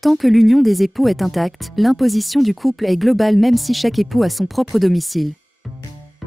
Tant que l'union des époux est intacte, l'imposition du couple est globale même si chaque époux a son propre domicile.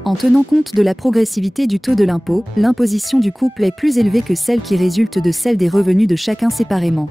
En tenant compte de la progressivité du taux de l'impôt, l'imposition du couple est plus élevée que celle qui résulte de celle des revenus de chacun séparément.